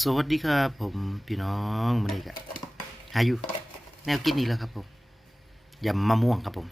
สวัสดีครับผมพี่น้องมันนี่กะหาอยู่ แนวกินนี่แล้วครับผมยำมะม่วงครับผม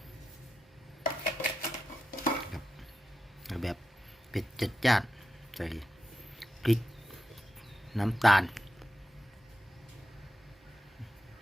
ครับแบบเป็ดจัดจ้านใส่พริก น้ำตาล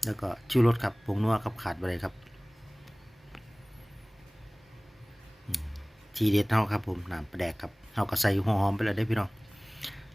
แล้วก็ชูรสครับผงนัวครับขาดไปเลยครับ ทีเด็ดเท่าครับผมน้ำปลาแดกครับเท่าก็ใส่หัวหอมไปเลยได้พี่น้อง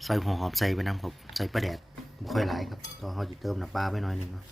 ใส่หัวหอมใส่ไปน้ำครับใส่ปลาแดดไม่ค่อยหลายครับก็เขาจะเติมน้ำปลาไปหน่อยหนึ่งเนาะ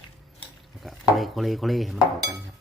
แล้วก็โคเลโคเลโคเลให้มันเข้ากันครับ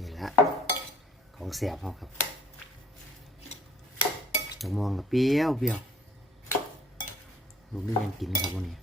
นี่แหละของเสียบเขาครับมะม่วงกับเปรี้ยวเปรี้ยวลูกนี่ยังกินครับวันนี้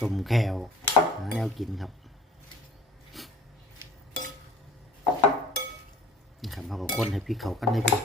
สมแควหาแนวกินครับนี่ครับเขาก็คนให้พริกเขากันได้พี่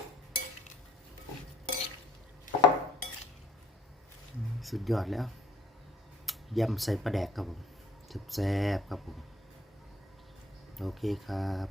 สุดยอดแล้วยำใส่ปลาแดกครับผมแซ่บๆครับผม โอเคครับ